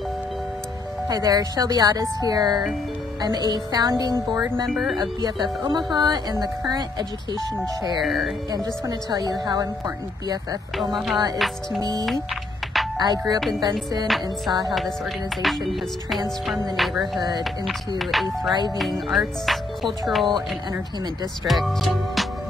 Hi there, Shelby Addis here. I'm a founding board member of BFF Omaha and the current education chair. And just want to tell you how important BFF Omaha is to me. I grew up in Benson and saw how this organization has transformed the neighborhood into a thriving arts, cultural, and entertainment district.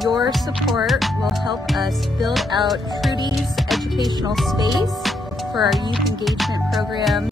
Your support will help us build out Trudy's educational space for our youth engagement program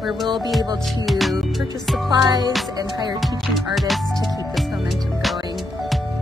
where we'll be able to purchase supplies and hire teaching artists to keep this momentum going.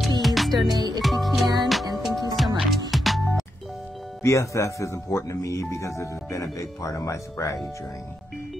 Please donate if you can, and thank you so much. BFF is important to me because it has been a big part of my sobriety journey.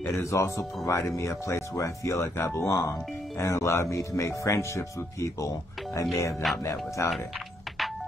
It has also provided me a place where I feel like I belong and allowed me to make friendships with people I may have not met without it.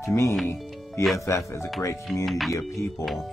To me, BFF is a great community of people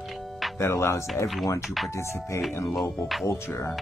that allows everyone to participate in local culture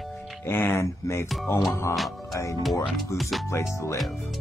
and makes Omaha a more inclusive place to live.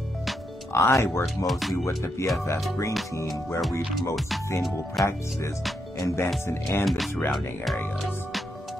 I work mostly with the BFF Green Team where we promote sustainable practices in Benson and the surrounding areas.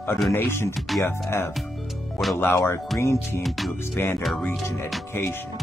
A donation to BFF would allow our Green Team to expand our reach in education.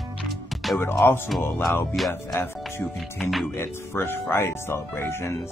It would also allow BFF to continue its First Friday celebrations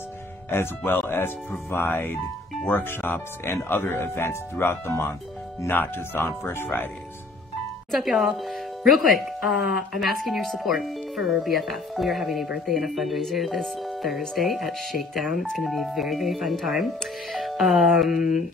as well as provide workshops and other events throughout the month, not just on First Fridays. What's up, y'all? Real quick, uh, I'm asking your support for BFF. We are having a birthday and a fundraiser this Thursday at Shakedown. It's going to be a very, very fun time. Um,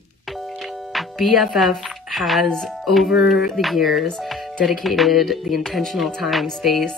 BFF has, over the years, dedicated the intentional time, space,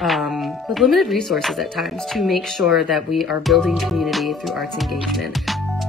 um, with limited resources at times to make sure that we are building community through arts engagement,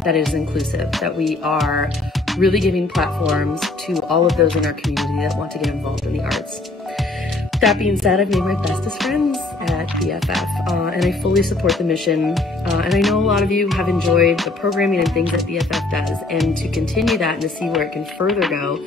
that is inclusive, that we are really giving platforms to all of those in our community that want to get involved in the arts. That being said, I've made my bestest friends at BFF, uh, and I fully support the mission. Uh, and I know a lot of you have enjoyed the programming and things that BFF does, and to continue that and to see where it can further go,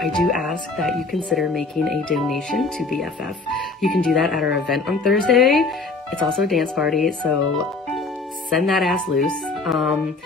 I do ask that you consider making a donation to BFF. You can do that at our event on Thursday. It's also a dance party, so send that ass loose. Um,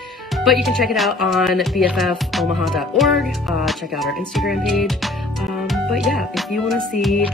but you can check it out on bffomaha.org. Uh, check out our Instagram page. Um, but yeah, if you want to see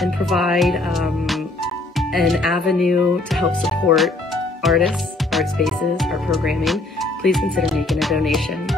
and provide um, an avenue to help support artists, art spaces, our programming, please consider making a donation.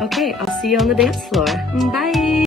Okay, I'll see you on the dance floor. Bye.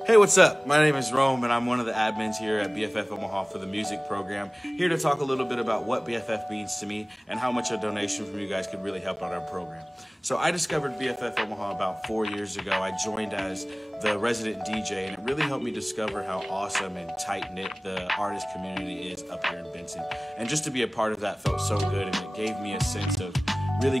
What's up? My name is Rome, and I'm one of the admins here at BFF Omaha for the music program. Here to talk a little bit about what BFF means to me and how much a donation from you guys could really help out our program. So, I discovered BFF Omaha about four years ago. I joined as the resident DJ, and it really helped me discover how awesome and tight knit the artist community is up here in Benson. And just to be a part of that felt so good, and it gave me a sense of really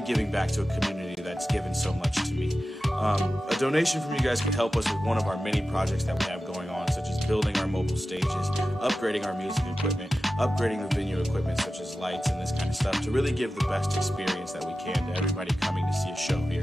giving back to a community that's given so much to me. Um, a donation from you guys could help us with one of our many projects that we have going on, such as building our mobile stages, upgrading our music equipment, upgrading the venue equipment, such as lights and this kind of stuff, to really give the best experience that we can to everybody coming to see a show here.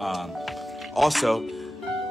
Um, also,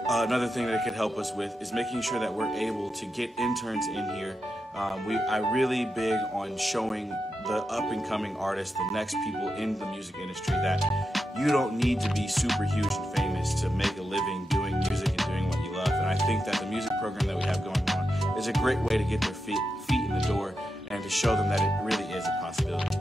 uh, another thing that it could help us with is making sure that we're able to get interns in here. Um, we I really big on showing the up and coming artists, the next people in the music industry that you don't need to be super huge and famous to make a living doing music and doing what you love. And I think that the music program that we have going on is a great way to get their feet feet in the door and to show them that it really is a possibility.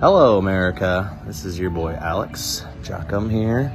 Hello, America. This is your boy Alex Jockum here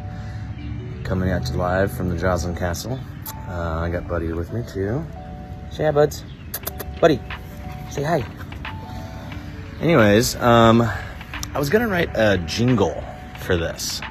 coming at you live from the Joslyn Castle. Uh, I got Buddy with me too. Say hi, buds. Buddy, say hi. Anyways, um, I was gonna write a jingle for this.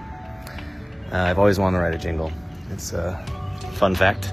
Uh, I've always wanted to write a jingle. It's a fun fact.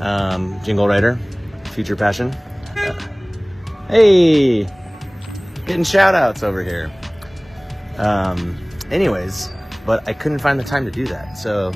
Um, jingle writer, future passion. Uh, hey, getting shout outs over here. Um, anyways, but I couldn't find the time to do that. So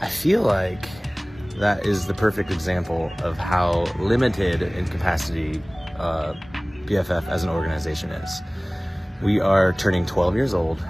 I feel like that is the perfect example of how limited in capacity uh, BFF as an organization is. We are turning 12 years old,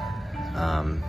um,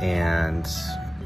and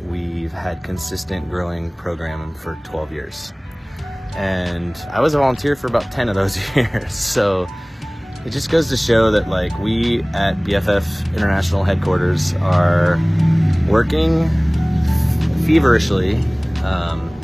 we've had consistent growing program for 12 years. And I was a volunteer for about 10 of those years. So it just goes to show that like we at BFF International headquarters are working feverishly um,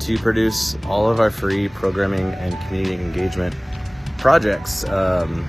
to produce all of our free programming and community engagement projects. Um,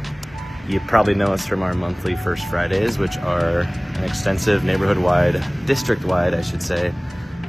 you probably know us from our monthly First Fridays, which are an extensive neighborhood wide, district wide, I should say,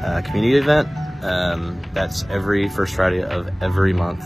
uh, community event. Um, that's every First Friday of every month,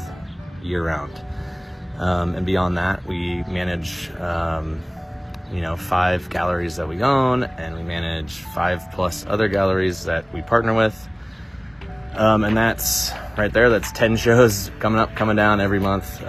year round. Um, and beyond that, we manage, um, you know, five galleries that we own, and we manage five plus other galleries that we partner with. Um, and that's right there. That's ten shows coming up, coming down every month.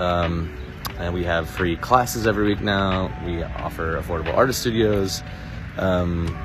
And we have free classes every week now. We offer affordable artist studios. Um,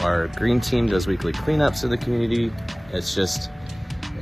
our green team does weekly cleanups in the community. It's just,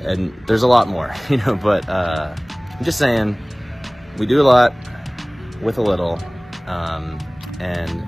and there's a lot more, you know. But uh, I'm just saying, we do a lot with a little. Um, and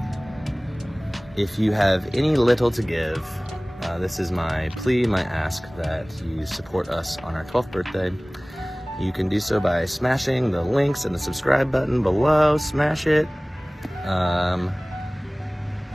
if you have any little to give, uh, this is my plea, my ask that you support us on our 12th birthday. You can do so by smashing the links and the subscribe button below. Smash it. Um,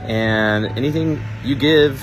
and anything you give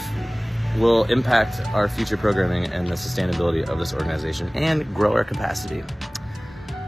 will impact our future programming and the sustainability of this organization and grow our capacity.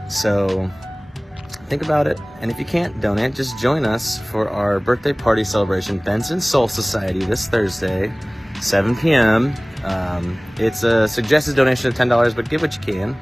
So think about it. And if you can't donate, just join us for our birthday party celebration, Benson Soul Society, this Thursday, 7 p.m. Um, it's a suggested donation of $10, but give what you can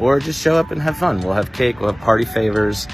or just show up and have fun. We'll have cake, we'll have party favors,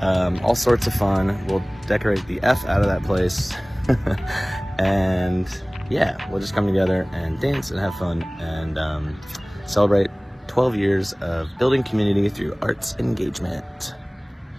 um, all sorts of fun. We'll decorate the F out of that place. and yeah, we'll just come together and dance and have fun and um, celebrate 12 years of building community through arts engagement.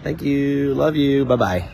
Thank you. Love you. Bye bye.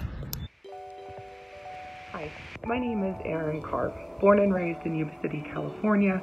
Hi, my name is Erin Karp, born and raised in Yuba City, California,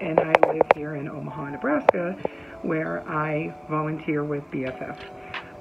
and I live here in Omaha, Nebraska, where I volunteer with BFF.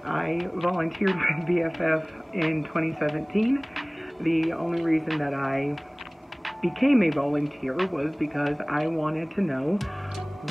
I volunteered with BFF in 2017. The only reason that I became a volunteer was because I wanted to know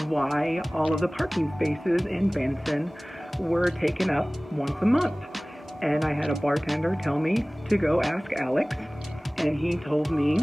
why all of the parking spaces in Benson were taken up once a month. And I had a bartender tell me to go ask Alex, and he told me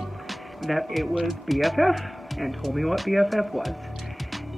that it was BFF and told me what BFF was.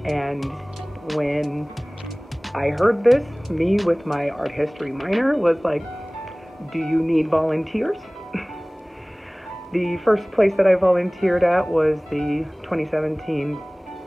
And when I heard this, me with my art history minor was like, do you need volunteers? the first place that I volunteered at was the 2017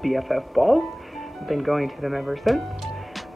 BFF Ball. I've been going to them ever since.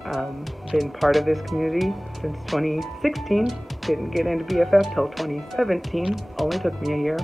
Um, been part of this community since 2016. Didn't get into BFF till 2017. Only took me a year.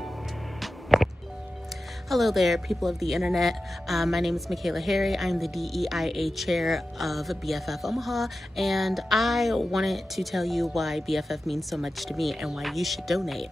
Hello there, people of the internet. Um, my name is Michaela Harry. I'm the DEIA chair of BFF Omaha, and I wanted to tell you why BFF means so much to me and why you should donate.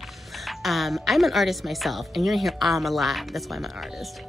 Um, I'm an artist myself, and you're gonna hear "um" a lot. That's why I'm an artist.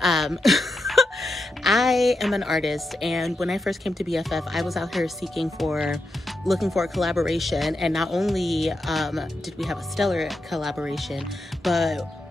Um, I am an artist, and when I first came to BFF, I was out here seeking for, looking for a collaboration. And not only um, did we have a stellar collaboration, but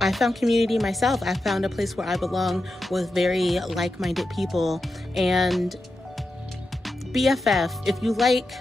I found community myself. I found a place where I belong with very like minded people. And BFF, if you like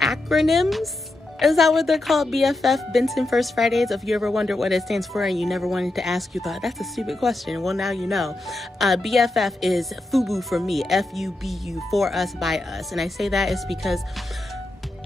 acronyms, is that what they're called? BFF, Benson First Fridays. If you ever wonder what it stands for and you never wanted to ask, you thought that's a stupid question. Well, now you know. Uh, BFF is FUBU for me, F U B U, for us, by us. And I say that is because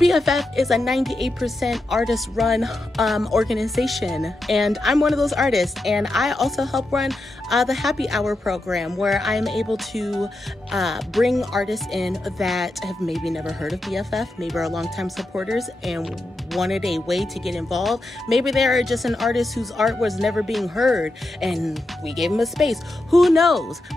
BFF is a 98% artist run um, organization, and I'm one of those artists. And I also help run uh, the Happy Hour program where I'm able to uh, bring artists in that have maybe never heard of BFF, maybe are longtime supporters and wanted a way to get involved. Maybe they're just an artist whose art was never being heard, and we gave them a space. Who knows?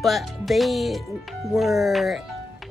But they were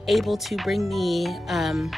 able to bring me. Um,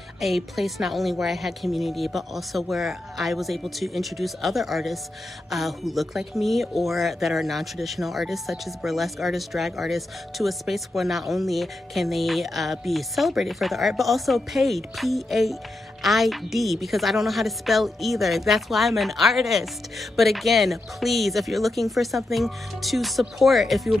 a place not only where I had community, but also where I was able to introduce other artists uh, who look like me or that are non traditional artists, such as burlesque artists, drag artists, to a space where not only can they uh, be celebrated for the art, but also paid P A ID because I don't know how to spell either. That's why I'm an artist. But again, please, if you're looking for something to support, if you're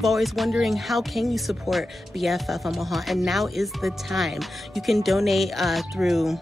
always wondering how can you support BFF Omaha, and now is the time. You can donate uh, through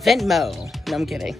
Venmo. No, I'm kidding.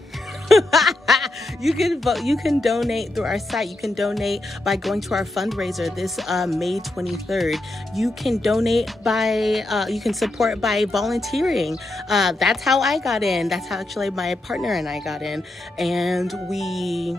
you can vote. You can donate through our site. You can donate by going to our fundraiser this uh, May 23rd. You can donate by. Uh, you can support by volunteering. Uh, that's how I got in. That's how actually my partner and I got in, and we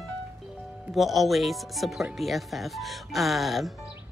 will always support BFF. Uh,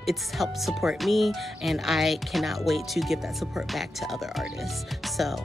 it's helped support me, and I cannot wait to give that support back to other artists. So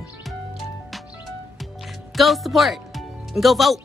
go support and go vote.